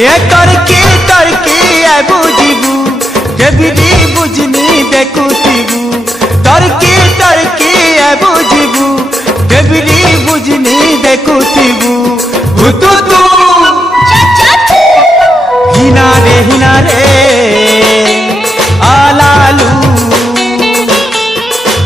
ଏ ତରକି ତରକି ଏ ବୁଝିବୁ କେବିରି ବୁଝନି ଦେଖୁଥିବୁ ତରକି ତରକି ଏ ବୁଝିବୁ କେବିରି ବୁଝନି ଦେଖୁଥିବୁ ତୁ ତୁ হিনারে হিনারে আলালু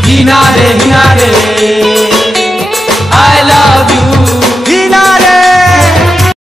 হিনারে হিনারে